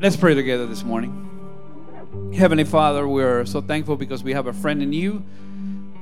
Let's pray together this morning. Heavenly Father, we're so thankful because we have a friend in you.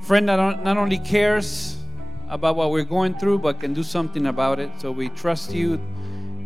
Friend that not only cares about what we're going through, but can do something about it. So we trust you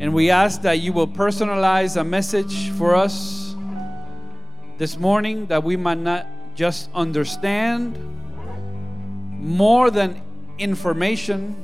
and we ask that you will personalize a message for us this morning that we might not just understand more than information.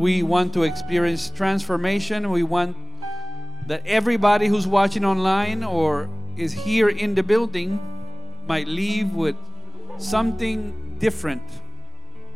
We want to experience transformation. We want that everybody who's watching online or is here in the building might leave with something different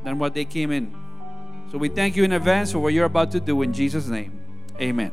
than what they came in. So we thank you in advance for what you're about to do in Jesus' name. Amen.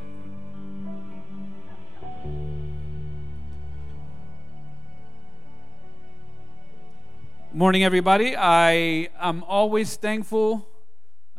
Morning, everybody. I am always thankful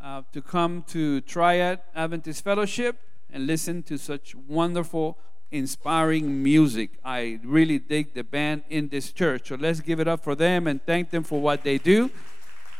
uh, to come to Triad Adventist Fellowship and listen to such wonderful, inspiring music. I really dig the band in this church. So let's give it up for them and thank them for what they do.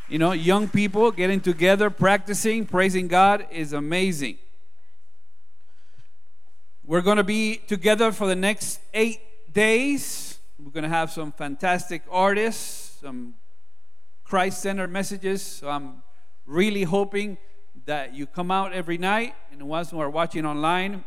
You know, young people getting together, practicing, praising God is amazing. We're going to be together for the next eight days. We're going to have some fantastic artists, some Christ centered messages. So I'm really hoping that you come out every night. And the ones who are watching online,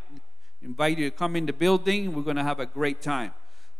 invite you to come in the building. We're going to have a great time.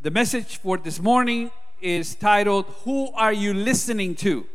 The message for this morning is titled, Who Are You Listening to?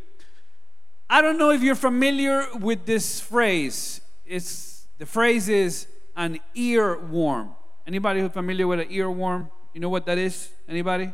I don't know if you're familiar with this phrase. It's, the phrase is, an earworm. Anybody who's familiar with an earworm? You know what that is? Anybody?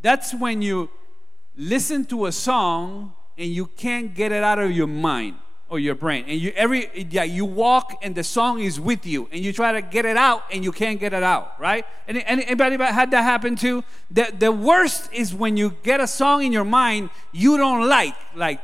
That's when you listen to a song and you can't get it out of your mind or your brain. And you every yeah, you walk and the song is with you and you try to get it out and you can't get it out, right? And anybody had that happen too? The the worst is when you get a song in your mind you don't like, like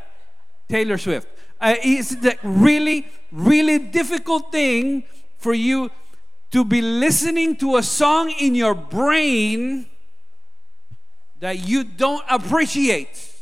Taylor Swift. Uh, it's the really, really difficult thing for you to be listening to a song in your brain that you don't appreciate.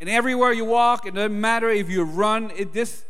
And everywhere you walk, it doesn't matter if you run, it just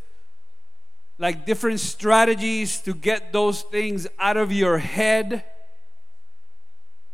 like different strategies to get those things out of your head.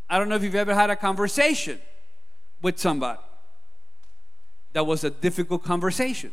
I don't know if you've ever had a conversation with somebody that was a difficult conversation.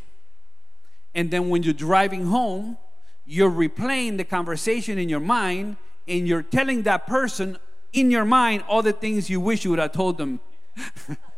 And then when you're driving home, you're replaying the conversation in your mind and you're telling that person in your mind all the things you wish you would have told them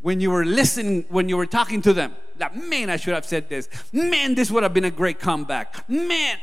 when you were listening, when you were talking to them. That, man, I should have said this. Man, this would have been a great comeback. Man.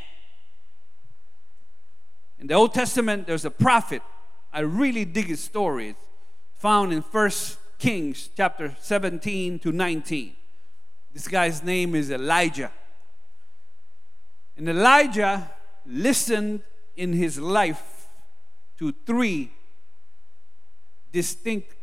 In the Old Testament, there's a prophet. I really dig his story. It's found in First Kings chapter 17 to 19. This guy's name is Elijah. And Elijah listened in his life to three distinct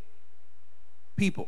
people.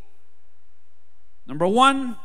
Number one,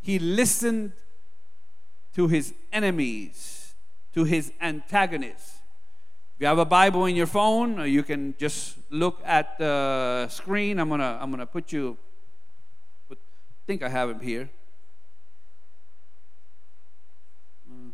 he listened to his enemies, to his antagonists. If you have a Bible in your phone, or you can just look at the screen. I'm gonna I'm gonna put you. Put, I think I have him here. Mm.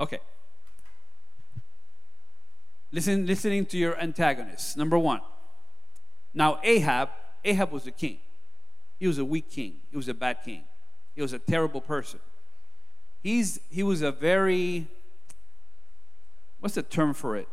Okay. Listen, listening to your antagonists. Number one. Now, Ahab, Ahab was a king. He was a weak king. He was a bad king. He was a terrible person. He's, he was a very, what's the term for it?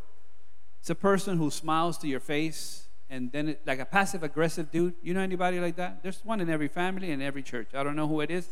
It's a person who smiles to your face and then, it, like a passive aggressive dude. You know anybody like that? There's one in every family and every church. I don't know who it is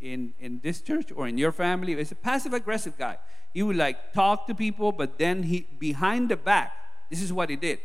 in, in this church or in your family. It's a passive aggressive guy. He would like talk to people, but then he behind the back, this is what he did.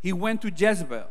He went to Jezebel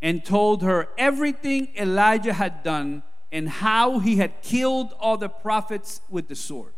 and told her everything Elijah had done and how he had killed all the prophets with the sword.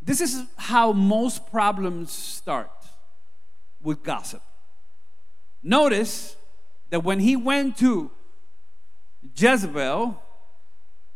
This is how most problems start with gossip. Notice that when he went to Jezebel,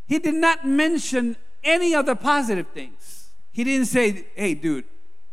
he did not mention any of the positive things. He didn't say, hey, dude,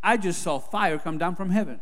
I just saw fire come down from heaven.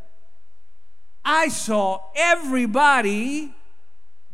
I saw everybody,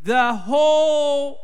the whole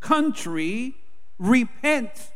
country, repent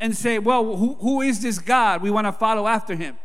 and say, Well, who, who is this God? We want to follow after him.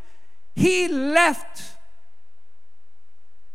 He left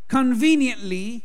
conveniently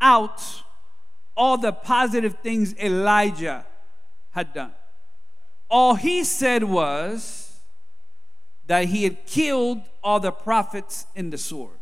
out all the positive things Elijah had done. All he said was that he had killed all the prophets in the sword.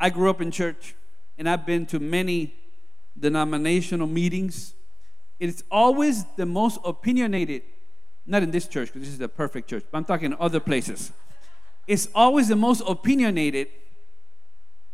I grew up in church and I've been to many denominational meetings. It's always the most opinionated, not in this church, because this is a perfect church, but I'm talking other places. It's always the most opinionated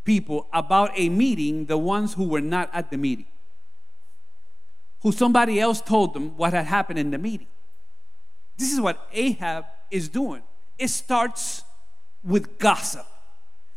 people about a meeting, the ones who were not at the meeting, who somebody else told them what had happened in the meeting. This is what Ahab is doing. It starts with gossip,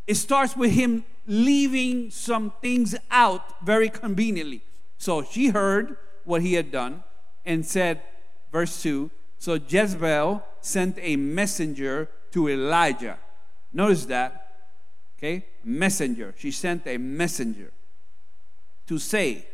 it starts with him leaving some things out very conveniently. So she heard what he had done and said, verse 2 So Jezebel sent a messenger to Elijah. Notice that, okay? Messenger. She sent a messenger to say,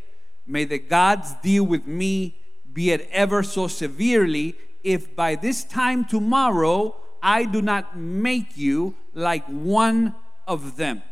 May the gods deal with me, be it ever so severely, if by this time tomorrow I do not make you like one of them.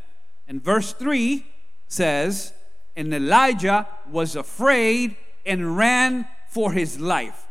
And verse 3 says, And Elijah was afraid and ran for his life.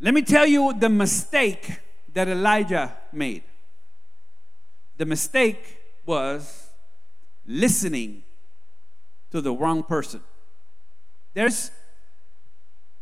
Let me tell you the mistake that Elijah made. The mistake was listening to the wrong person. There's,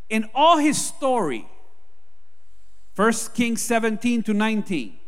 in all his story, 1 Kings 17 to 19,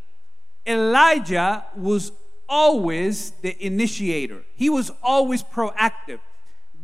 Elijah was always the initiator, he was always proactive.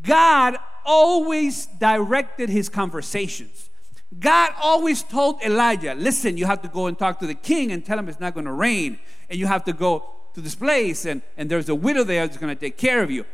God always directed his conversations. God always told Elijah, listen, you have to go and talk to the king and tell him it's not going to rain. And you have to go to this place, and, and there's a widow there that's going to take care of you.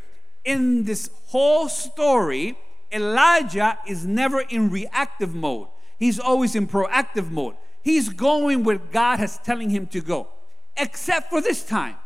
In this whole story, Elijah is never in reactive mode, he's always in proactive mode. He's going where God has telling him to go, except for this time.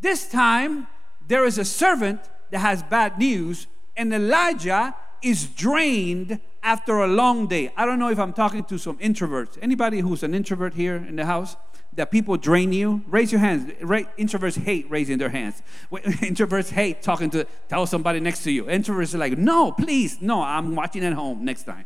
This time, there is a servant that has bad news, and Elijah is drained after a long day. I don't know if I'm talking to some introverts. Anybody who's an introvert here in the house? That people drain you? Raise your hands. Introverts hate raising their hands. Introverts hate talking to tell somebody next to you. Introverts are like, no, please, no, I'm watching at home next time.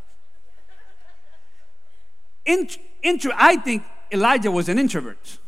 Int- intro, I think Elijah was an introvert.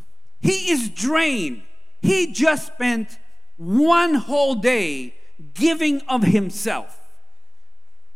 He is drained. He just spent one whole day giving of himself.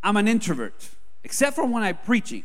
I'm an introvert, except for when I'm preaching.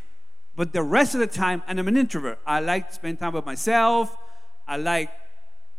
But the rest of the time, and I'm an introvert. I like to spend time with myself. I like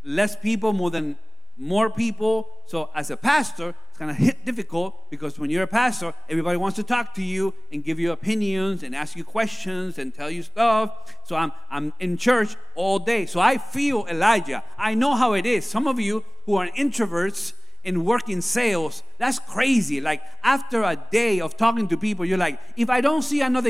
less people more than more people. So as a pastor, it's of hit difficult because when you're a pastor, everybody wants to talk to you and give you opinions and ask you questions and tell you stuff. So I'm I'm in church all day. So I feel Elijah. I know how it is. Some of you who are introverts and work in sales, that's crazy. Like after a day of talking to people, you're like, if I don't see another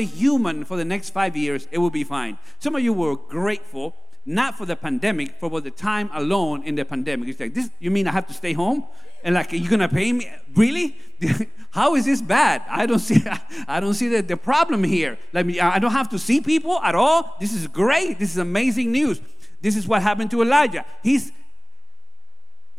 human for the next five years, it will be fine. Some of you were grateful not for the pandemic, for the time alone in the pandemic. It's like, this, you mean I have to stay home? And like, you're gonna pay me? Really? How is this bad? I don't see, I don't see the, the problem here. Let me, I don't have to see people at all. This is great. This is amazing news. This is what happened to Elijah. He's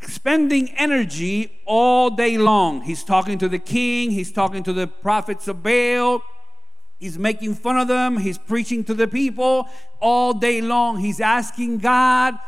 spending energy all day long. He's talking to the king, he's talking to the prophets of Baal, He's making fun of them. He's preaching to the people all day long. He's asking God.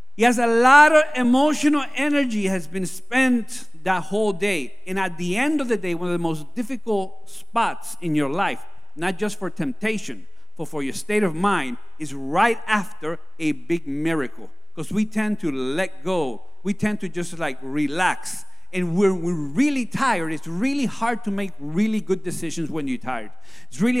He has a lot of emotional energy has been spent that whole day. And at the end of the day, one of the most difficult spots in your life, not just for temptation, but for your state of mind, is right after a big miracle. Because we tend to let go. We tend to just like relax and we're, we're really tired, it's really hard to make really good decisions when you're tired. It's really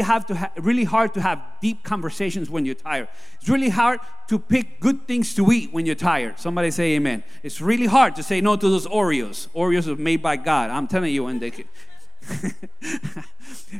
hard, to ha- really hard to have deep conversations when you're tired. It's really hard to pick good things to eat when you're tired. Somebody say amen. It's really hard to say no to those Oreos. Oreos are made by God. I'm telling you, when they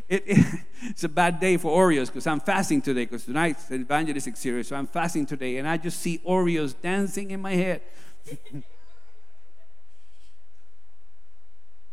it, it, it's a bad day for Oreos because I'm fasting today because tonight's evangelistic series. So I'm fasting today and I just see Oreos dancing in my head.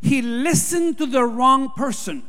he listened to the wrong person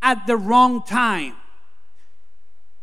at the wrong time.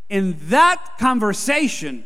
And that conversation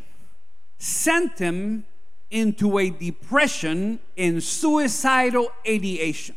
sent him into a depression and suicidal ideation.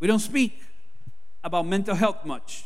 We don't speak about mental health much.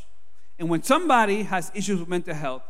And when somebody has issues with mental health,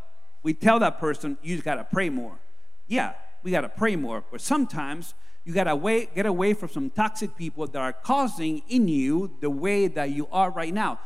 we tell that person, you got to pray more. Yeah, we got to pray more. But sometimes you got to get away from some toxic people that are causing in you the way that you are right now.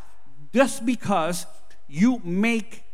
Just because you make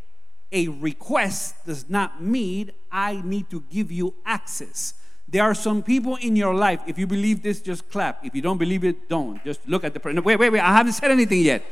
a request does not mean I need to give you access. There are some people in your life. If you believe this, just clap. If you don't believe it, don't. Just look at the person. Wait, wait, wait. I haven't said anything yet.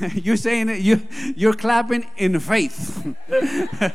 you're saying it, you, you're clapping in faith.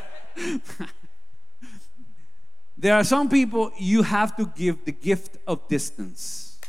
there are some people you have to give the gift of distance.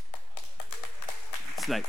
It's like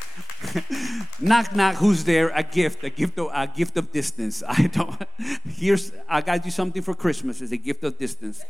knock knock who's there? A gift a gift of a gift of distance. I don't here's i got you something for christmas it's a gift of distance.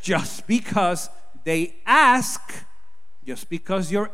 Just because they ask just because you're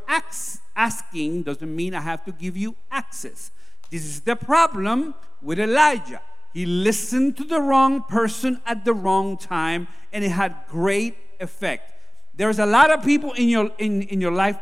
asking doesn't mean i have to give you access. This is the problem with elijah he listened to the wrong person at the wrong time and it had great effect there's a lot of people in your in, in your life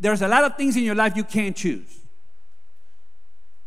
there's a lot of things in your life you can't choose.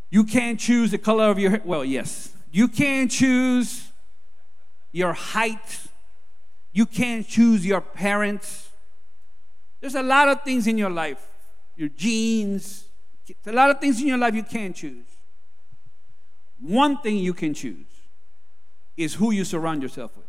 You can't choose the color of your hair. Well, yes. You can't choose your height. You can't choose your parents. There's a lot of things in your life, your genes. There's a lot of things in your life you can't choose. One thing you can choose is who you surround yourself with.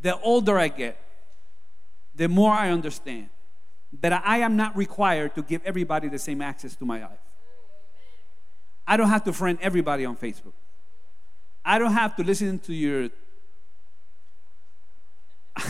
The older I get, the more I understand that I am not required to give everybody the same access to my life. I don't have to friend everybody on Facebook. I don't have to listen to your.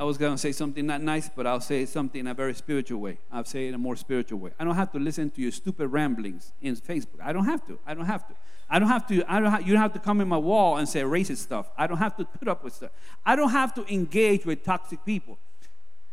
I was going to say something not nice, but I'll say something in a very spiritual way. I'll say it in a more spiritual way. I don't have to listen to your stupid ramblings in Facebook. I don't have to. I don't have to. I don't have to. I don't. Ha- you don't have to come in my wall and say racist stuff. I don't have to put up with stuff. I don't have to engage with toxic people.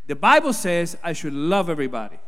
The Bible says I should love everybody,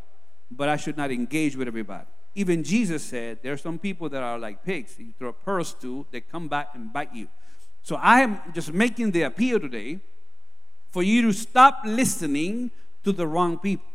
but I should not engage with everybody. Even Jesus said there are some people that are like pigs. You throw pearls to, they come back and bite you. So I am just making the appeal today for you to stop listening to the wrong people.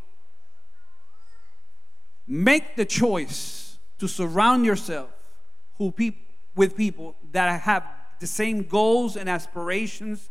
Make the choice to surround yourself with people that have the same goals and aspirations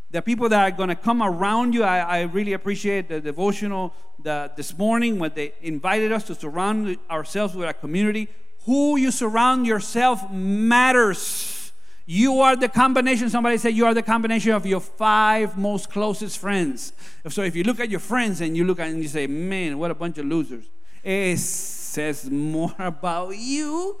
the people that are going to come around you. I, I really appreciate the devotional the, this morning when they invited us to surround ourselves with a community. Who you surround yourself matters. You are the combination. Somebody said you are the combination of your five most closest friends. So if you look at your friends and you look at and you say, man, what a bunch of losers. It says more about you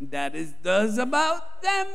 than it does about them.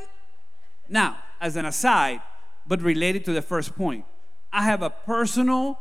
Now, as an aside, but related to the first point. I have a personal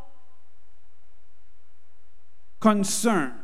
concern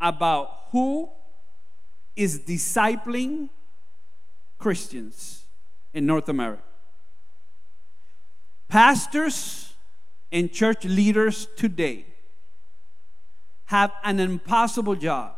about who is discipling Christians in North America. Pastors and church leaders today have an impossible job.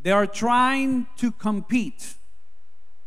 They are trying to compete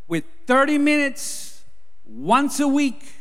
with 30 minutes once a week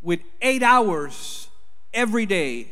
with eight hours every day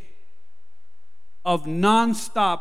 of nonstop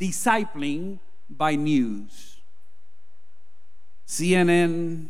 discipling by news. CNN,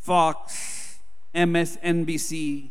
Fox, MSNBC,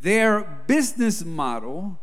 their business model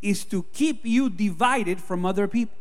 is to keep you divided from other people.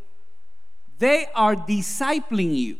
They are discipling you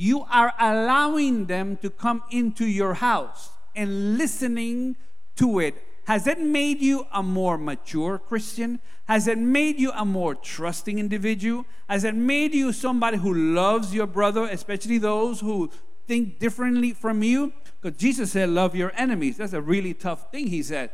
you are allowing them to come into your house and listening to it. Has it made you a more mature Christian? Has it made you a more trusting individual? Has it made you somebody who loves your brother, especially those who think differently from you? Because Jesus said, Love your enemies. That's a really tough thing, he said.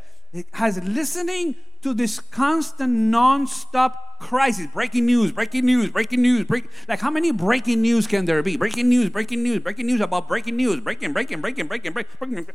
Has listening to this constant, non-stop crisis, breaking news, breaking news, breaking news, break. Like how many breaking news can there be? Breaking news, breaking news, breaking news about breaking news, breaking, breaking, breaking, breaking, breaking, breaking.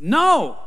No.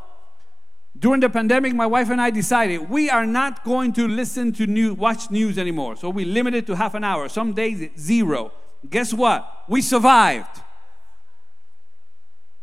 During the pandemic, my wife and I decided we are not going to listen to news, watch news anymore. So we limited to half an hour. Some days zero. Guess what? We survived.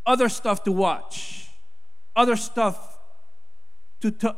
Other stuff to watch, other stuff to, to,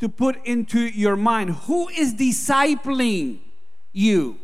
to put into your mind. Who is discipling you?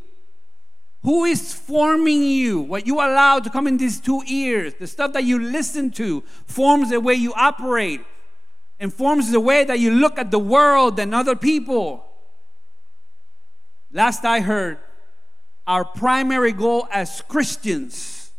Who is forming you? What you allow to come in these two ears, the stuff that you listen to, forms the way you operate informs the way that you look at the world and other people. Last I heard, our primary goal as Christians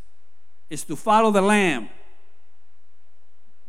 is to follow the Lamb,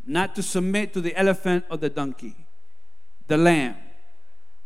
not to submit to the elephant or the donkey. The Lamb.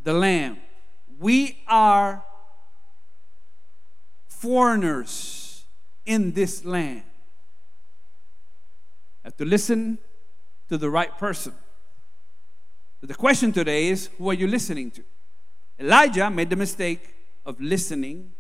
The Lamb. We are foreigners in this land. Have to listen to the right person. But the question today is who are you listening to? Elijah made the mistake of listening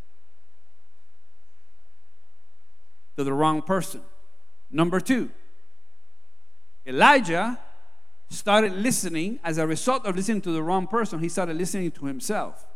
to the wrong person. Number two, Elijah started listening as a result of listening to the wrong person, he started listening to himself.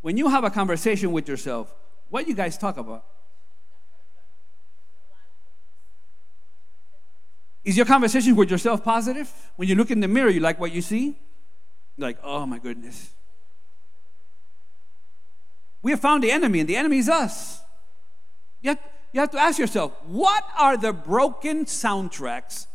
When you have a conversation with yourself, what do you guys talk about? Is your conversation with yourself positive? When you look in the mirror, you like what you see? like, oh my goodness. We have found the enemy, and the enemy is us. Have, you have to ask yourself, what are the broken soundtracks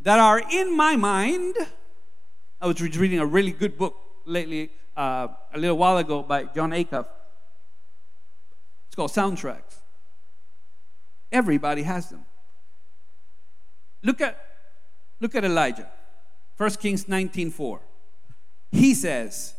that are in my mind? I was reading a really good book lately, uh, a little while ago, by Jon Acuff. It's called Soundtracks. Everybody has them. Look at, look at Elijah. 1 Kings 19:4. He says,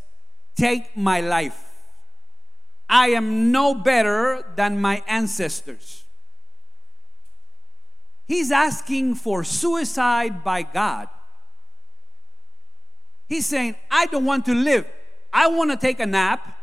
Take my life. I am no better than my ancestors. He's asking for suicide by God. He's saying, I don't want to live. I want to take a nap,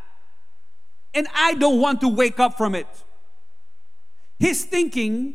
and I don't want to wake up from it. He's thinking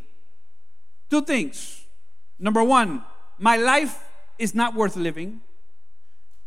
two things Number one, my life is not worth living.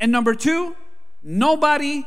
And number two, nobody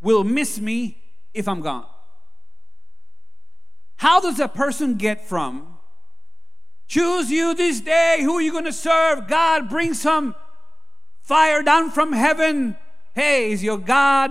will miss me if I'm gone. How does a person get from choose you this day who are you going to serve? God, bring some fire down from heaven. Hey, is your God?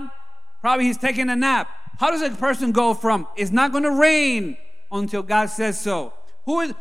Probably he's taking a nap. How does a person go from it's not going to rain until God says so? Who is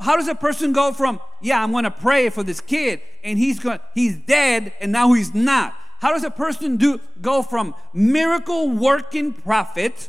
how does a person go from, yeah, I'm going to pray for this kid and he's going he's dead and now he's not? How does a person do go from miracle working prophet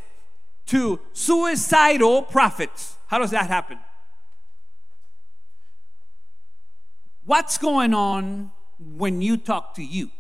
to suicidal prophets? How does that happen? What's going on when you talk to you?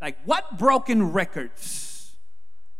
Like, what broken records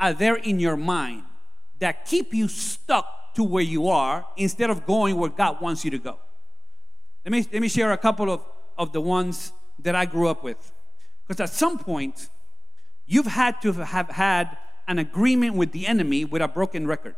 are there in your mind that keep you stuck to where you are instead of going where God wants you to go. Let me, let me share a couple of, of the ones that I grew up with. Because at some point, you've had to have had an agreement with the enemy with a broken record,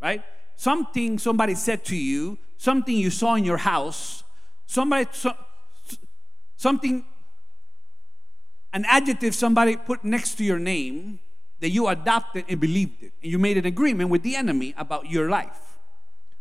right? Something somebody said to you, something you saw in your house, somebody, so, something, an adjective somebody put next to your name that you adopted and believed it. And you made an agreement with the enemy about your life.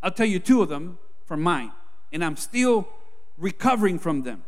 I'll tell you two of them from mine. And I'm still recovering from them.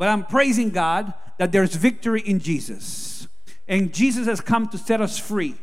But I'm praising God that there's victory in Jesus. And Jesus has come to set us free,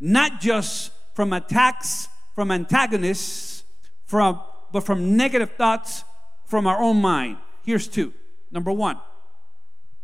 not just from attacks, from antagonists, from, but from negative thoughts from our own mind. Here's two. Number one,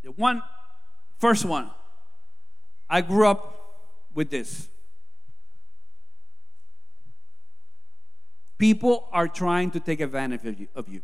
the one, first one, I grew up with this. People are trying to take advantage of you, of you.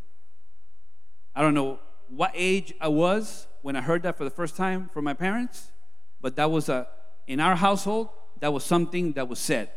I don't know what age I was when I heard that for the first time from my parents, but that was a, in our household, that was something that was said.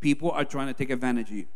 People are trying to take advantage of you.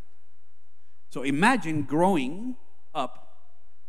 So imagine growing up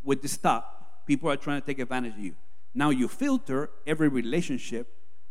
with this thought people are trying to take advantage of you. Now you filter every relationship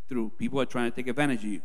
through people are trying to take advantage of you.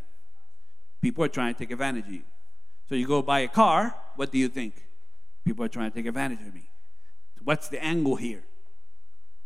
People are trying to take advantage of you. So you go buy a car, what do you think? People are trying to take advantage of me. What's the angle here?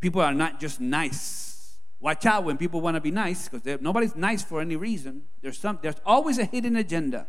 People are not just nice. Watch out when people want to be nice because nobody's nice for any reason. There's, some, there's always a hidden agenda.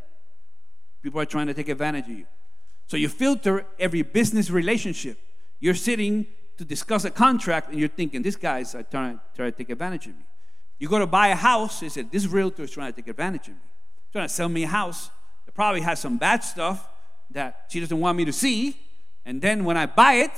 People are trying to take advantage of you. So you filter every business relationship. You're sitting to discuss a contract and you're thinking, this guy's uh, trying, trying to take advantage of me. You go to buy a house, they said, this realtor is trying to take advantage of me. Trying to sell me a house that probably has some bad stuff that she doesn't want me to see. And then when I buy it,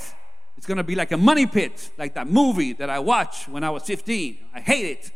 it's gonna be like a money pit, like that movie that I watched when I was 15. I hate it.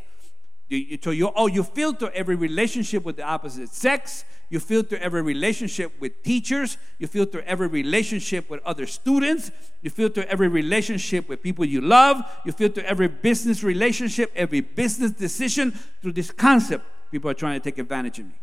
You, so you, oh, you filter every relationship with the opposite sex. You filter every relationship with teachers. You filter every relationship with other students. You filter every relationship with people you love. You filter every business relationship, every business decision through this concept. People are trying to take advantage of me.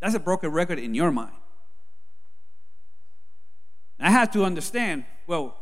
That's a broken record in your mind. I had to understand, well,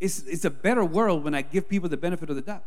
it's, it's a better world when I give people the benefit of the doubt.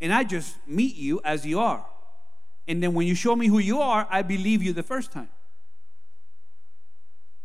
And I just meet you as you are. And then when you show me who you are, I believe you the first time.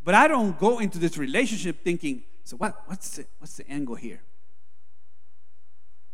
But I don't go into this relationship thinking, so what, what's, the, what's the angle here?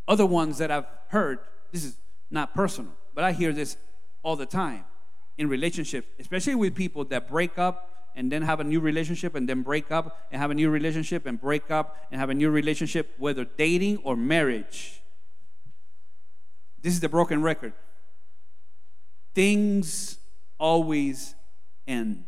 Other ones that I've heard, this is not personal, but I hear this all the time in relationships, especially with people that break up and then have a new relationship and then break up and have a new relationship and break up and have a new relationship, whether dating or marriage. This is the broken record. Things always end.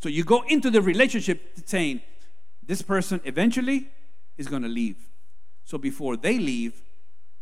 So you go into the relationship saying, this person eventually is going to leave. So before they leave,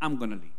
I'm going to leave.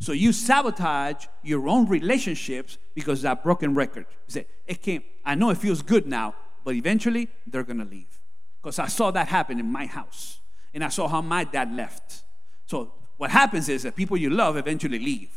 So you sabotage your own relationships because that broken record. You say, it can't, I know it feels good now, but eventually they're gonna leave. Because I saw that happen in my house. And I saw how my dad left. So what happens is that people you love eventually leave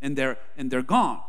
and they're and they're gone.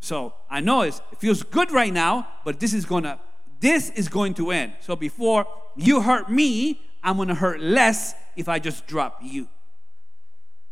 So I know it feels good right now, but this is gonna this is going to end. So before you hurt me, I'm gonna hurt less if I just drop you.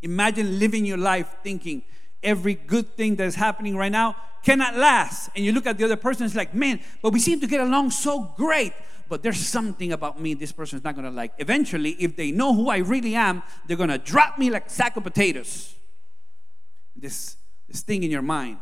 Imagine living your life thinking every good thing that is happening right now cannot last. And you look at the other person, it's like, man, but we seem to get along so great. But there's something about me this person is not gonna like. Eventually, if they know who I really am, they're gonna drop me like a sack of potatoes. This, this thing in your mind.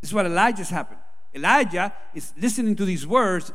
This is what Elijah's happened. Elijah is listening to these words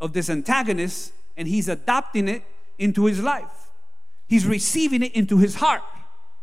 of this antagonist and he's adopting it into his life. He's receiving it into his heart.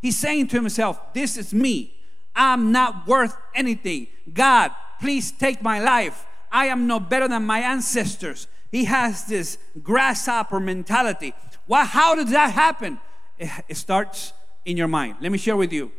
He's saying to himself, This is me. I'm not worth anything. God, please take my life. I am no better than my ancestors. He has this grasshopper mentality. Why, how did that happen? It starts in your mind. Let me share with you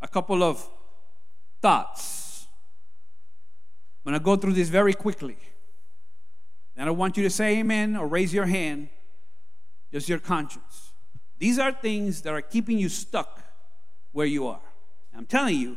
a couple of thoughts. I'm going to go through this very quickly. Then I don't want you to say amen or raise your hand, just your conscience. These are things that are keeping you stuck where you are. I'm telling you,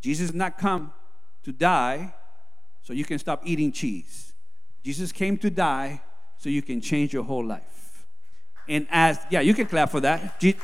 Jesus did not come to die so you can stop eating cheese. Jesus came to die so you can change your whole life. And as, yeah, you can clap for that. Je-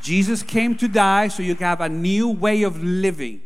Jesus came to die so you can have a new way of living.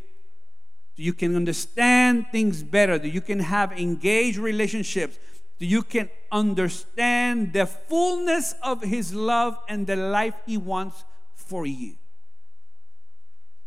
So you can understand things better, that you can have engaged relationships, you can understand the fullness of His love and the life He wants for you.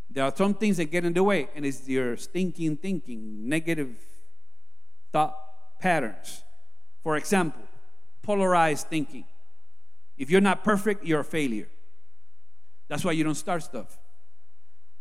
There are some things that get in the way, and it's your stinking thinking, negative thought patterns. For example, polarized thinking. If you're not perfect, you're a failure. That's why you don't start stuff.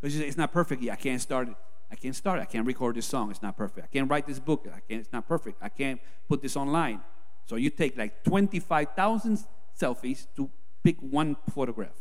Because it's not perfect yet. I can't start it. I can't start. I can't record this song. It's not perfect. I can't write this book. I can't, it's not perfect. I can't put this online. So you take like 25,000 selfies to pick one photograph.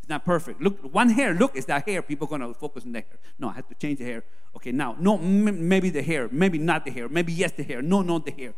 It's not perfect. Look, one hair. Look, it's that hair. People gonna focus on the hair. No, I have to change the hair. Okay, now, no, m- maybe the hair. Maybe not the hair. Maybe yes, the hair. No, not the hair.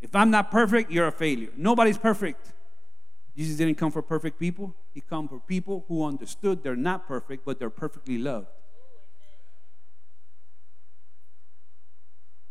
If I'm not perfect, you're a failure. Nobody's perfect. Jesus didn't come for perfect people. He came for people who understood they're not perfect, but they're perfectly loved.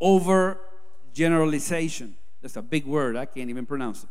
Over generalization. That's a big word. I can't even pronounce it.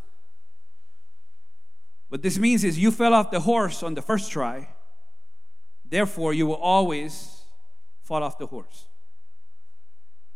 What this means is you fell off the horse on the first try, therefore, you will always fall off the horse.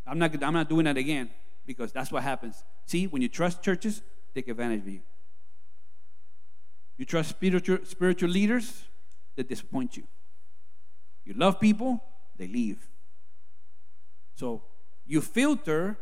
I'm not, I'm not doing that again. because that's what happens. See, when you trust churches, take advantage of you. You trust spiritual, spiritual leaders, they disappoint you. You love people, they leave. So you filter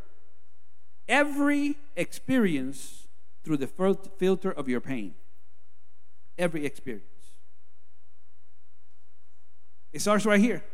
every experience through the filter of your pain. Every experience. It starts right here.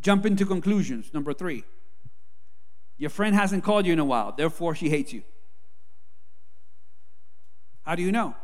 Jump into conclusions. Number three. Your friend hasn't called you in a while, therefore she hates you. How do you know?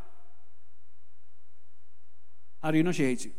How do you know she hates you?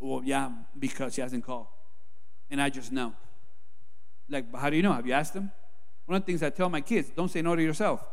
Well, yeah, because she hasn't called. And I just know. Like, how do you know? Have you asked them? One of the things I tell my kids don't say no to yourself.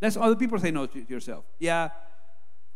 That's other people say no to yourself. Yeah,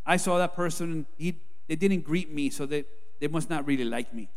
I saw that person, he, they didn't greet me, so they, they must not really like me.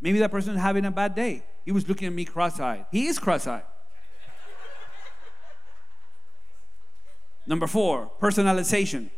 Maybe that person is having a bad day. He was looking at me cross eyed. He is cross eyed. Number four, personalization.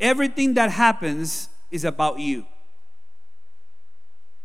Everything that happens is about you.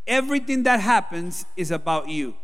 Everything that happens is about you.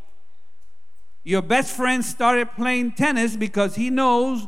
Your best friend started playing tennis because he knows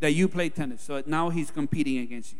that you play tennis. So now he's competing against you.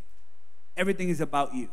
Everything is about you.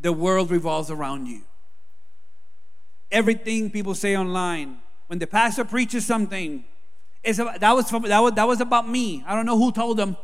The world revolves around you. Everything people say online, when the pastor preaches something, it's about, that, was from, that, was, that was about me. I don't know who told them.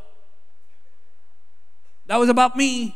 That was about me.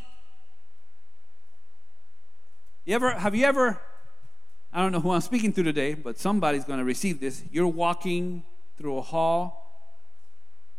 You ever, have you ever, I don't know who I'm speaking to today, but somebody's going to receive this. You're walking through a hall,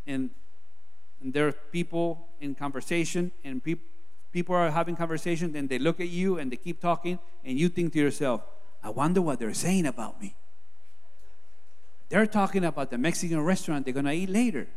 and, and there are people in conversation, and people people are having conversation, and they look at you and they keep talking, and you think to yourself, I wonder what they're saying about me. They're talking about the Mexican restaurant they're gonna eat later.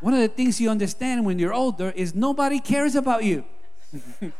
One of the things you understand when you're older is nobody cares about you.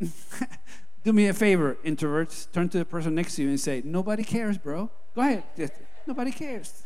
Do me a favor, introverts. Turn to the person next to you and say, Nobody cares, bro. Go ahead. Just, nobody cares.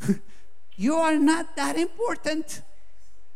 you are not that important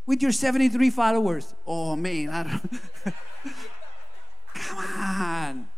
with your 73 followers. Oh man, I don't. Come on.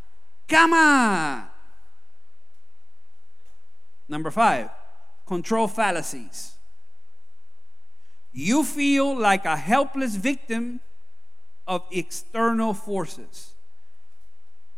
Come on. Number five, control fallacies. You feel like a helpless victim of external forces.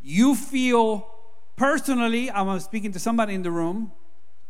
You feel personally, I'm speaking to somebody in the room,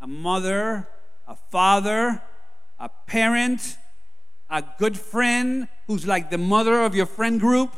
a mother, a father, a parent, a good friend who's like the mother of your friend group.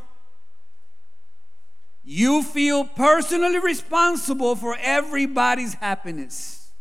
You feel personally responsible for everybody's happiness.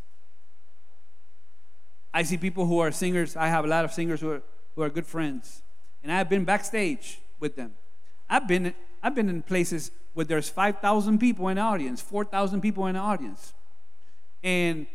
I see people who are singers. I have a lot of singers who are, who are good friends. And I have been backstage with them. I've been, I've been in places where there's 5,000 people in the audience, 4,000 people in the audience. And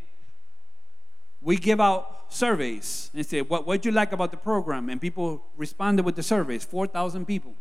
we give out surveys and say, what what you like about the program? And people responded with the surveys, 4,000 people.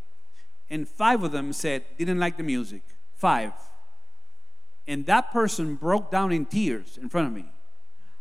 And five of them said, didn't like the music. Five. And that person broke down in tears in front of me.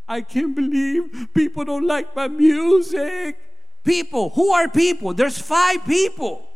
I can't believe people don't like my music. People, who are people? There's five people.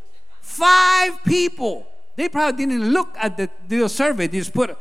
Five people. They probably didn't look at the, the survey. They just put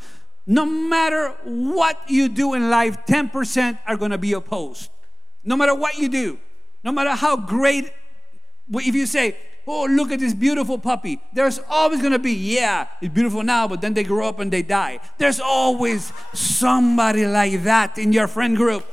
no matter what you do in life, 10% are going to be opposed. No matter what you do, no matter how great, if you say, Oh, look at this beautiful puppy. There's always going to be, yeah, it's beautiful now, but then they grow up and they die. There's always somebody like that in your friend group.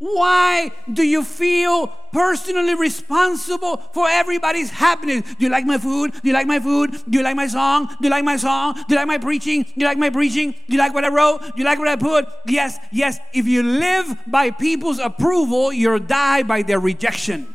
Why do you feel personally responsible for everybody's happiness? Do you like my food? Do you like my food? Do you like my song? Do you like my song? Do you like my preaching? Do you like my preaching? Do you like what I wrote? Do you like what I put? Yes, yes. If you live by people's approval, you'll die by their rejection.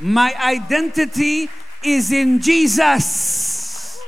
My identity is in Jesus,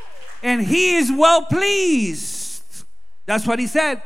and He is well pleased. That's what He said.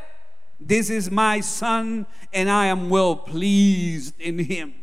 This is my son, and I am well pleased in him.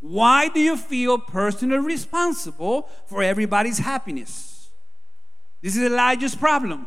Why do you feel personally responsible for everybody's happiness? This is Elijah's problem.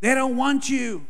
They don't want you.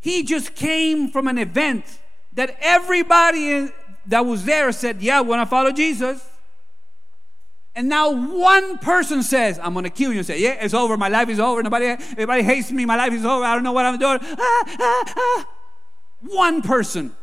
He just came from an event that everybody that was there said, Yeah, I want to follow Jesus. And now one person says, I'm gonna kill you and say, Yeah, it's over, my life is over, nobody everybody hates me, my life is over, I don't know what I'm doing. Ah, ah, ah. One person.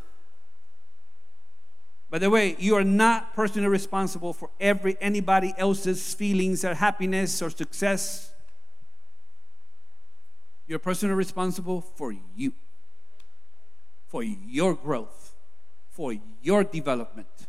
By the way, you are not personally responsible for every anybody else's feelings or happiness or success. You're personally responsible for you, for your growth, for your development.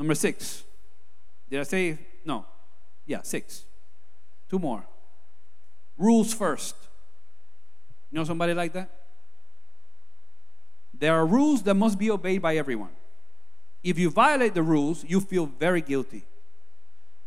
Number six. Did I say no? Yeah, six. Two more. Rules first. You know somebody like that? There are rules that must be obeyed by everyone. If you violate the rules, you feel very guilty.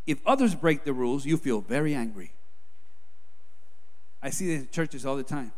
If others break the rules, you feel very angry. I see this in churches all the time.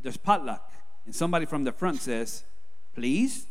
There's potluck, and somebody from the front says, Please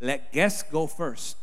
let guests go first.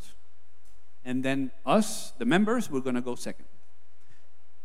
And then us, the members, we're going to go second.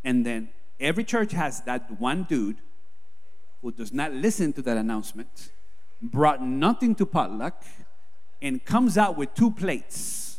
And then every church has that one dude who does not listen to that announcement, brought nothing to potluck, and comes out with two plates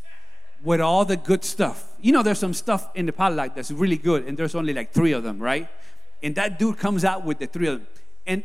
with all the good stuff. You know, there's some stuff in the potluck that's really good, and there's only like three of them, right? And that dude comes out with the three of them. And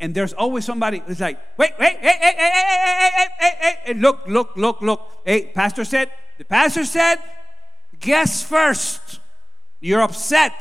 and there's always somebody who's like, wait, wait, hey, hey, hey, hey, hey, hey, hey, hey, look, look, look, look. Hey, pastor said, the pastor said, guess first. You're upset.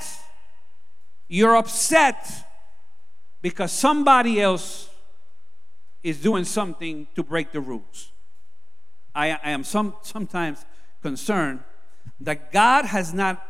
You're upset because somebody else is doing something to break the rules. I, I am some, sometimes concerned that God has not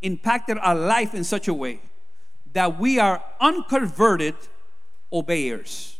impacted our life in such a way that we are unconverted obeyers.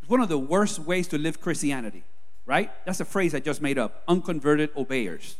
It's one of the worst ways to live Christianity, right? That's a phrase I just made up unconverted obeyers.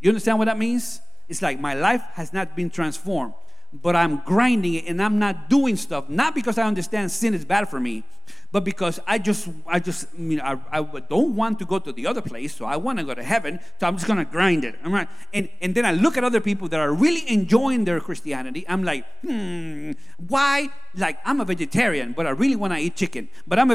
You understand what that means? It's like my life has not been transformed but I'm grinding it and I'm not doing stuff, not because I understand sin is bad for me, but because I just, I just, I mean, I, I don't want to go to the other place, so I want to go to heaven, so I'm just gonna grind it. I'm right, and and then I look at other people that are really enjoying their Christianity. I'm like, hmm, why? Like I'm a vegetarian, but I really want to eat chicken, but I'm a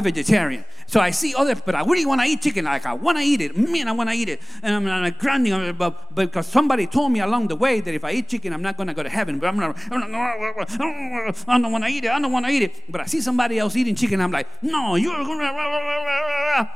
vegetarian. So I see other, but I really want to eat chicken. Like I want to eat it, man, I want to eat it, and I'm, I'm grinding, but because somebody told me along the way that if I eat chicken, I'm not gonna go to heaven, but I'm not I don't want to eat it. I don't want to eat it. But I see somebody else eating chicken. I'm like, no, you're gonna.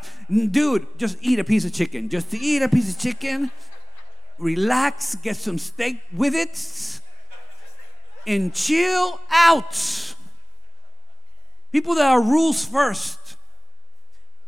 Dude, just eat a piece of chicken. Just to eat a piece of chicken. Relax. Get some steak with it. And chill out. People that are rules first.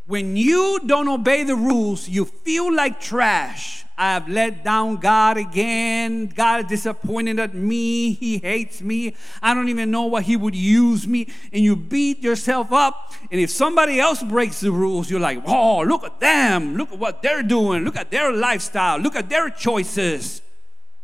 When you don't obey the rules, you feel like trash. I have let down God again. God is disappointed at me. He hates me. I don't even know why He would use me. And you beat yourself up. And if somebody else breaks the rules, you're like, oh, look at them. Look at what they're doing. Look at their lifestyle. Look at their choices.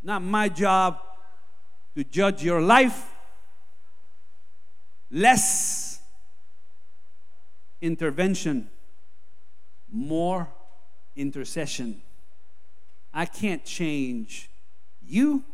Not my job to judge your life. Less intervention, more intercession. I can't change you.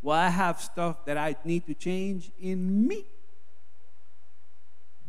Well, I have stuff that I need to change in me.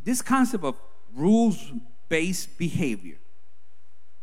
This concept of rules based behavior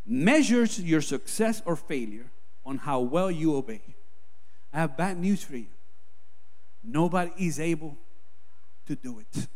measures your success or failure on how well you obey. I have bad news for you. Nobody is able to do it.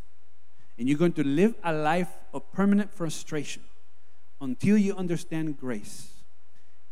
And you're going to live a life of permanent frustration until you understand grace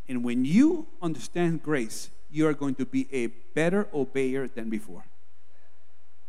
and when you understand grace, you are going to be a better obeyer than before.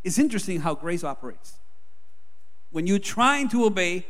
It's interesting how grace operates. When you're trying to obey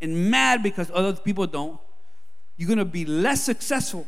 and mad because other people don't, you're going to be less successful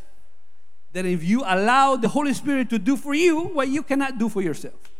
than if you allow the Holy Spirit to do for you what you cannot do for yourself.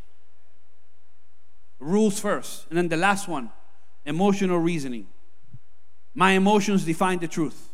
Rules first. And then the last one emotional reasoning. My emotions define the truth.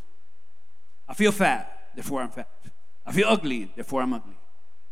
I feel fat therefore I'm fat. I feel ugly, therefore I'm ugly.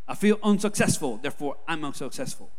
I feel unsuccessful, therefore I'm unsuccessful.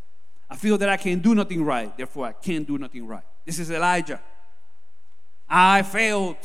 I feel that I can't do nothing right, therefore I can't do nothing right. This is Elijah. I failed.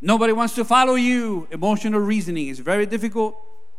Nobody wants to follow you. Emotional reasoning is very difficult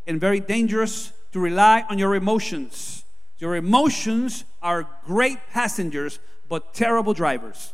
and very dangerous to rely on your emotions. Your emotions are great passengers, but terrible drivers.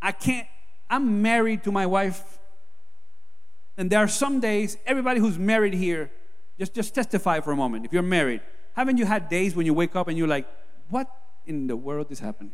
I can't, I'm married to my wife And there are some days, everybody who's married here, just, just testify for a moment. If you're married, haven't you had days when you wake up and you're like, what in the world is happening?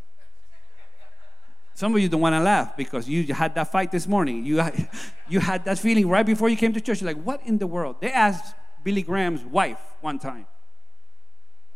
Some of you don't want to laugh because you had that fight this morning. You, you had that feeling right before you came to church. You're like, what in the world? They asked Billy Graham's wife one time,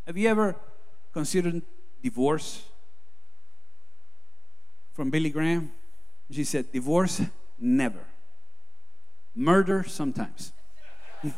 Have you ever considered divorce from Billy Graham? She said, Divorce? Never. Murder? Sometimes.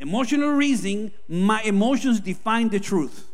Emotional reasoning, my emotions define the truth.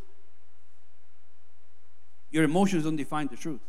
Your emotions don't define the truth.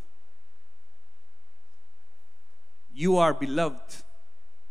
You are beloved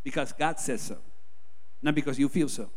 because God says so, not because you feel so.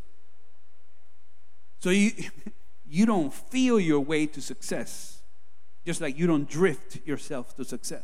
So you, you don't feel your way to success, just like you don't drift yourself to success.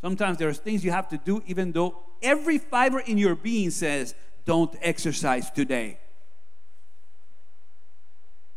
Sometimes there's things you have to do, even though every fiber in your being says, Don't exercise today.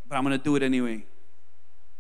But I'm going to do it anyway.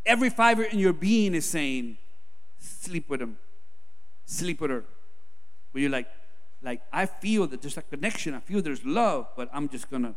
Every fiber in your being is saying, sleep with him, sleep with her. But you're like, like, I feel that there's a connection, I feel there's love, but I'm just gonna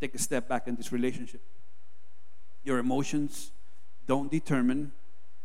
take a step back in this relationship. Your emotions don't determine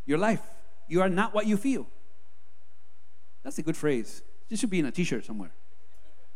your life. You are not what you feel. That's a good phrase. This should be in a t shirt somewhere.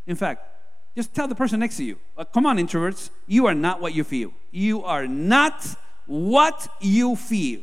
In fact, just tell the person next to you, uh, come on, introverts, you are not what you feel. You are not what you feel.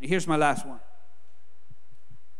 And here's my last one.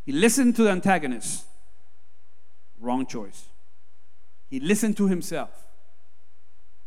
He listened to the antagonist. Wrong choice. He listened to himself.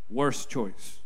Worst choice.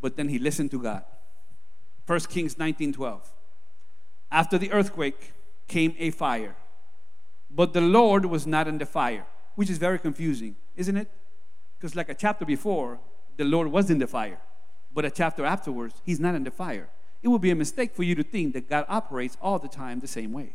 But then he listened to God. 1 Kings 19:12. After the earthquake came a fire. But the Lord was not in the fire, which is very confusing, isn't it? Because like a chapter before, the Lord was in the fire but a chapter afterwards, he's not in the fire. It would be a mistake for you to think that God operates all the time the same way.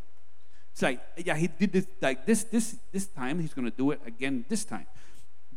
It's like, yeah, he did this like this, this, this time, he's gonna do it again this time.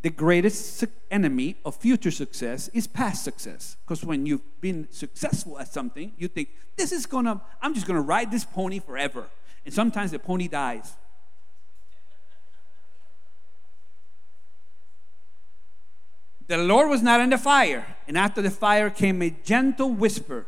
The greatest enemy of future success is past success. Because when you've been successful at something, you think, this is gonna, I'm just gonna ride this pony forever. And sometimes the pony dies. The Lord was not in the fire, and after the fire came a gentle whisper.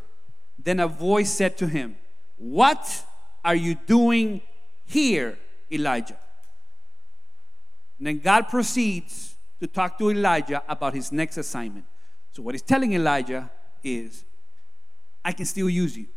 Then a voice said to him, What are you doing here, Elijah? And then God proceeds to talk to Elijah about his next assignment. So, what he's telling Elijah is, I can still use you.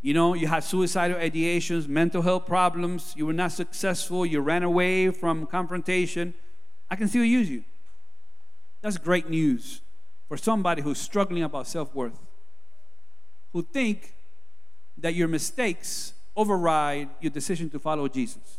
You know, you had suicidal ideations, mental health problems, you were not successful, you ran away from confrontation. I can still use you. That's great news for somebody who's struggling about self worth, who think that your mistakes override your decision to follow Jesus.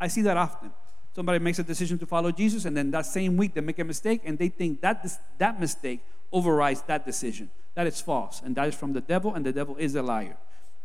I see that often. Somebody makes a decision to follow Jesus, and then that same week they make a mistake, and they think that this, that mistake overrides that decision. That is false, and that is from the devil, and the devil is a liar.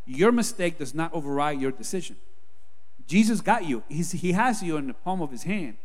Your mistake does not override your decision. Jesus got you, He's, He has you in the palm of His hand.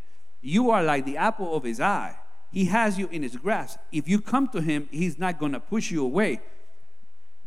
You are like the apple of His eye. He has you in his grasp. If you come to him, he's not going to push you away.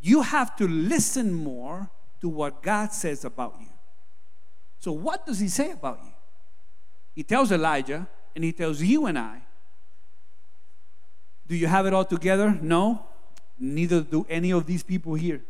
You have to listen more to what God says about you. So, what does he say about you? He tells Elijah, and he tells you and I. Do you have it all together? No. Neither do any of these people here.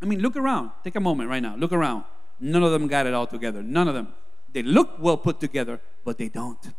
I mean, look around. Take a moment right now. Look around. None of them got it all together. None of them. They look well put together, but they don't.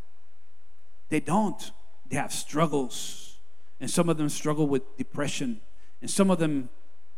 They don't. They have struggles. And some of them struggle with depression. And some of them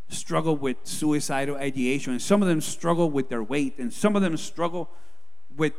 struggle with suicidal ideation. And some of them struggle with their weight. And some of them struggle with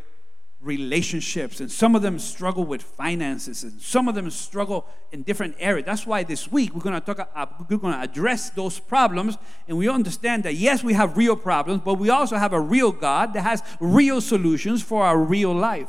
relationships. And some of them struggle with finances. And some of them struggle in different areas. That's why this week we're going to talk, we're going to address those problems. And we understand that yes, we have real problems, but we also have a real God that has real solutions for our real life.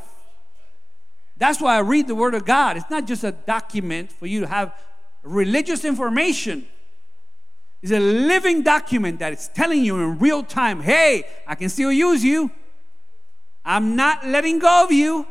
That's why I read the Word of God. It's not just a document for you to have religious information. It's a living document that is telling you in real time hey, I can still use you. I'm not letting go of you.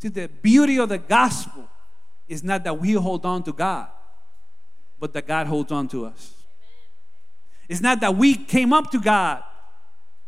See, the beauty of the gospel is not that we hold on to God, but that God holds on to us. It's not that we came up to God,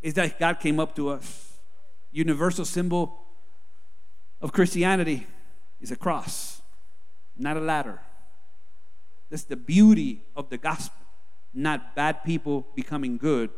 it's that God came up to us. Universal symbol of Christianity is a cross, not a ladder. That's the beauty of the gospel. Not bad people becoming good,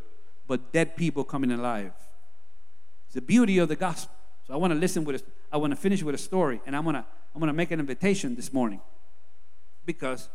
but dead people coming alive. It's the beauty of the gospel. So I want to listen with a, I want to finish with a story, and I'm gonna I'm gonna make an invitation this morning. Because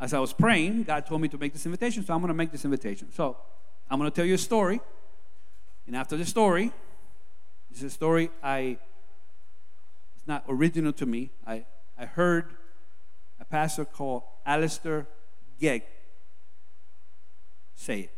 as I was praying, God told me to make this invitation, so I'm gonna make this invitation. So I'm gonna tell you a story, and after the story, this is a story I it's not original to me. I, I heard a pastor called Alistair Begg say it.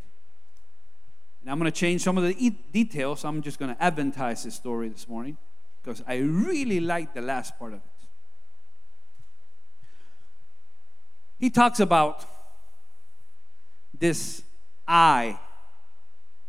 And I'm going to change some of the e- details. I'm just going to advertise this story this morning because I really like the last part of it. He talks about this I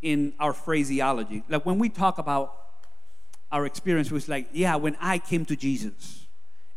in our phraseology. Like when we talk about our experience, was like, yeah, when I came to Jesus,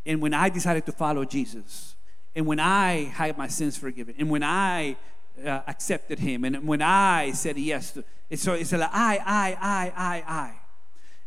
and when I decided to follow Jesus, and when I had my sins forgiven, and when I uh, accepted him. And when I said yes to, and so it's like I, I, I, I, I.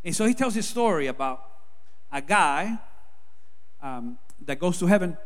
And so he tells his story about a guy um, that goes to heaven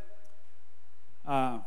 uh,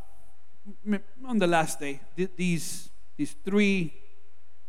on the last day. These, these three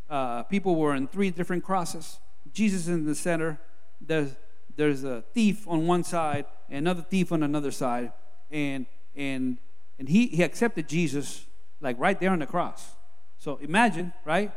uh, people were in three different crosses. Jesus in the center. There's, there's a thief on one side, another thief on another side. And, and, and he, he accepted Jesus like right there on the cross. So imagine, right?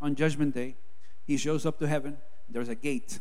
On Judgment Day, he shows up to heaven. There's a gate.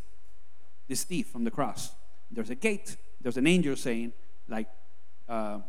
This thief from the cross. There's a gate. There's an angel saying, like, uh,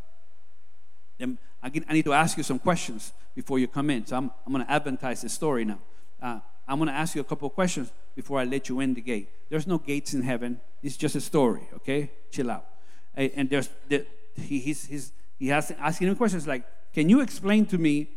I need to ask you some questions before you come in. So I'm, I'm going to advertise this story now. Uh, I'm going to ask you a couple of questions before I let you in the gate. There's no gates in heaven. It's just a story, okay? Chill out. And there's, the, he, he's, he's, he has asking him questions like, can you explain to me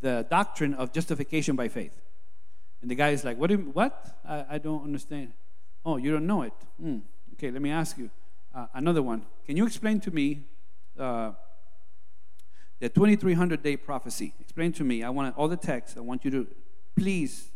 the doctrine of justification by faith? And the guy is like, What? You, what? I, I don't understand. Oh, you don't know it? Hmm. Okay, let me ask you uh, another one. Can you explain to me uh, the 2300 day prophecy? Explain to me. I want all the text. I want you to please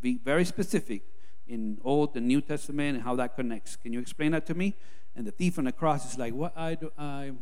be very specific in Old and New Testament and how that connects. Can you explain that to me? And the thief on the cross is like, What? I do. I.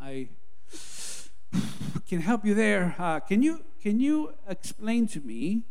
I can help you there. Uh, can you can you explain to me,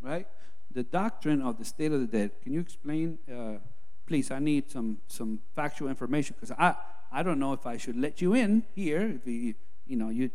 right, the doctrine of the state of the dead? Can you explain, uh, please? I need some some factual information because I I don't know if I should let you in here. If you you know you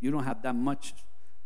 you don't have that much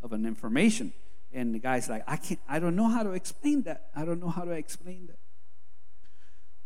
of an information. And the guy's like, I can't. I don't know how to explain that. I don't know how to explain that.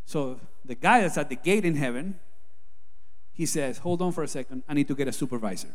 So the guy that's at the gate in heaven, he says, Hold on for a second. I need to get a supervisor.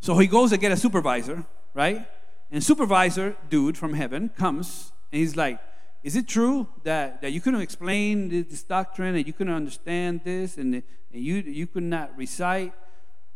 So he goes to get a supervisor, right? And supervisor dude from heaven comes and he's like, Is it true that, that you couldn't explain this doctrine and you couldn't understand this and, and you, you could not recite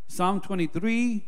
Psalm 23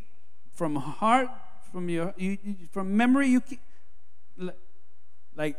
from heart, from your you, from memory? You can, like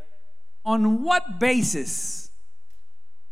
on what basis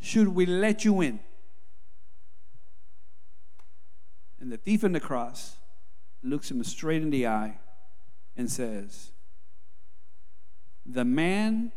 should we let you in? And the thief on the cross looks him straight in the eye and says, The man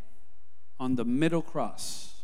on the middle cross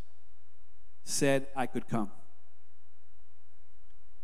said I could come.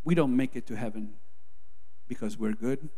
We don't make it to heaven because we're good,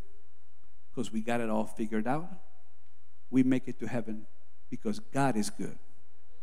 because we got it all figured out. We make it to heaven because God is good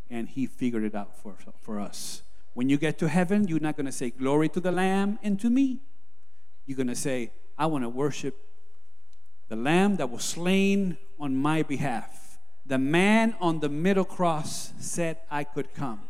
and He figured it out for, for us. When you get to heaven, you're not going to say, Glory to the Lamb and to me. You're going to say, I want to worship the lamb that was slain on my behalf. The man on the middle cross said I could come.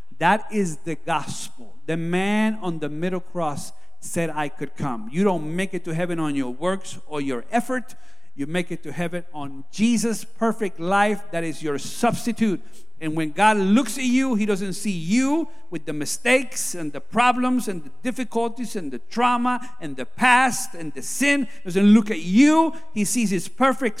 That is the gospel. The man on the middle cross said I could come. You don't make it to heaven on your works or your effort. You make it to heaven on Jesus' perfect life that is your substitute. And when God looks at you, He doesn't see you with the mistakes and the problems and the difficulties and the trauma and the past and the sin. He doesn't look at you. He sees His perfect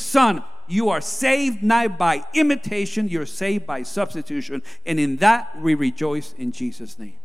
Son. You are saved not by imitation, you're saved by substitution. And in that, we rejoice in Jesus' name.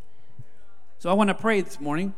So I want to pray this morning.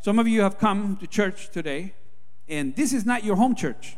Some of you have come to church today, and this is not your home church.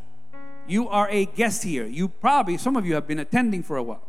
You are a guest here. You probably, some of you have been attending for a while.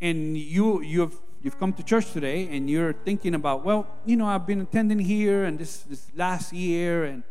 And you, you've, you've come to church today and you're thinking about, well, you know, I've been attending here and this, this last year and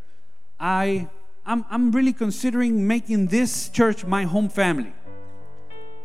I, I'm, I'm really considering making this church my home family.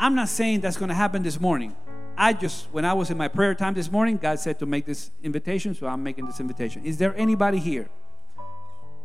I'm not saying that's going to happen this morning. I just, when I was in my prayer time this morning, God said to make this invitation, so I'm making this invitation. Is there anybody here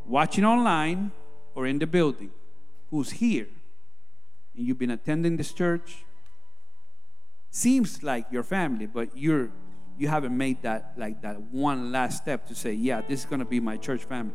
watching online or in the building who's here and you've been attending this church? Seems like your family, but you're you haven't made that like that one last step to say, yeah, this is gonna be my church family.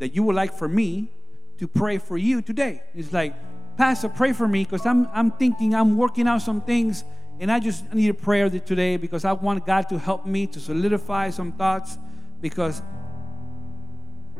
That you would like for me to pray for you today. It's like, Pastor, pray for me because I'm I'm thinking I'm working out some things and I just need a prayer today because I want God to help me to solidify some thoughts because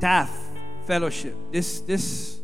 TAF fellowship, this this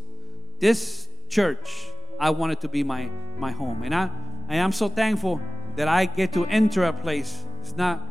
this church, I want it to be my my home. And I I am so thankful that I get to enter a place. It's not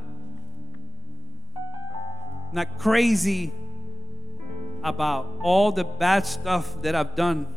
not crazy about all the bad stuff that I've done,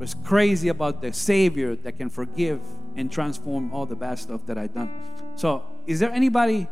it's crazy about the Savior that can forgive and transform all the bad stuff that I've done. So, is there anybody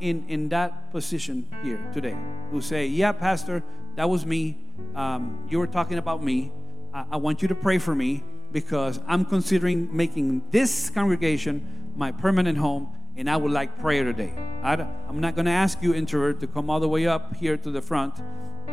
in in that position here today who say, "Yeah, Pastor, that was me. Um, you were talking about me. I, I want you to pray for me because I'm considering making this congregation my permanent home, and I would like prayer today." I, I'm not going to ask you, introvert, to come all the way up here to the front.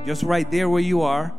Just right there where you are.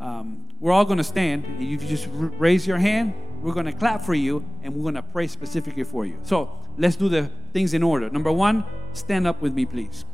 Um, we're all going to stand. And you just raise your hand we're going to clap for you and we're going to pray specifically for you. So let's do the things in order. Number one, stand up with me, please.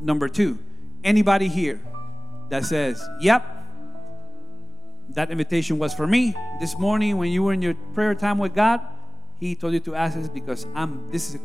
Number two, anybody here that says, Yep, that invitation was for me this morning when you were in your prayer time with God. He told you to ask this because I'm this is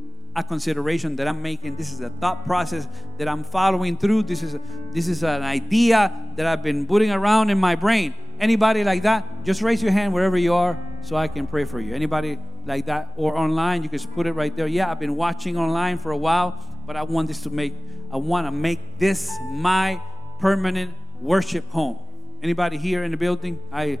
a consideration that I'm making. This is a thought process that I'm following through. This is this is an idea that I've been putting around in my brain. Anybody like that? Just raise your hand wherever you are so I can pray for you. Anybody like that or online, you can just put it right there. Yeah, I've been watching online for a while, but I want this to make I want to make this my permanent worship home. Anybody here in the building? I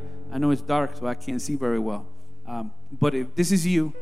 I know it's dark, so I can't see very well. Um, but if this is you,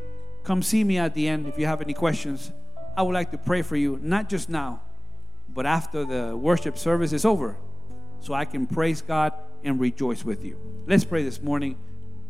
Come see me at the end if you have any questions. I would like to pray for you, not just now, but after the worship service is over, so I can praise God and rejoice with you. Let's pray this morning,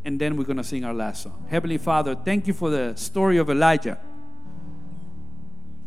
and then we're going to sing our last song. Heavenly Father, thank you for the story of Elijah.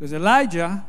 Because Elijah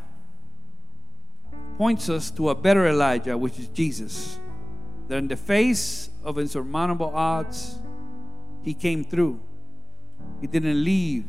points us to a better Elijah, which is Jesus. That in the face of insurmountable odds, he came through he didn't leave,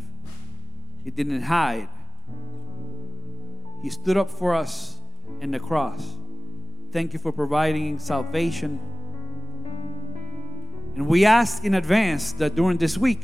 He didn't hide. He stood up for us in the cross. Thank you for providing salvation. And we ask in advance that during this week,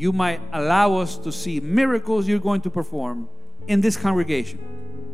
you might allow us to see miracles you're going to perform in this congregation.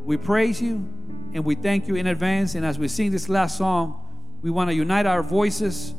We praise you and we thank you in advance. And as we sing this last song, we want to unite our voices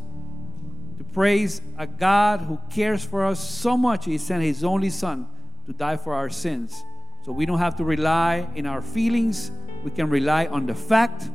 to praise a God who cares for us so much, He sent His only Son to die for our sins. So we don't have to rely in our feelings, we can rely on the fact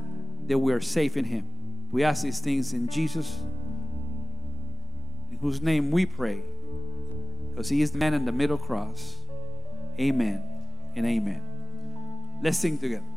that we are safe in Him. We ask these things in Jesus, in whose name we pray, because He is the man in the middle cross. Amen and amen. Let's sing together.